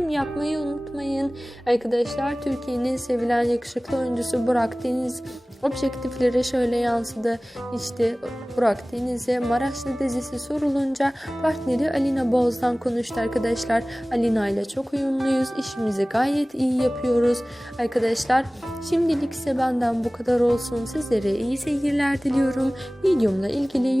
yapmayı unutmayın. Arkadaşlar Türkiye'nin sevilen yakışıklı oyuncusu Burak Deniz objektiflere şöyle yansıdı. İşte Burak Deniz'e Maraşlı dizisi sorulunca partneri Alina Boz'dan konuştu arkadaşlar. Alina ile çok uyumluyuz. İşimizi gayet iyi yapıyoruz. Arkadaşlar şimdilik ise benden bu kadar olsun. Sizlere iyi seyirler diliyorum. Videomla ilgili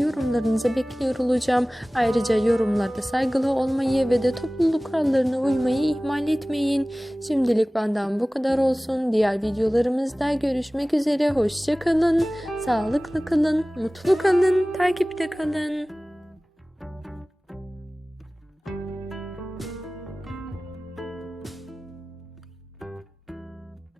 yorumlarınızı bekliyor olacağım. Ayrıca yorumlarda saygılı olmayı ve de topluluk kurallarına uymayı ihmal etmeyin. Şimdilik benden bu kadar olsun. Diğer videolarımızda görüşmek üzere. Hoşça kalın. Sağlıklı kalın. Mutlu kalın. Takipte kalın.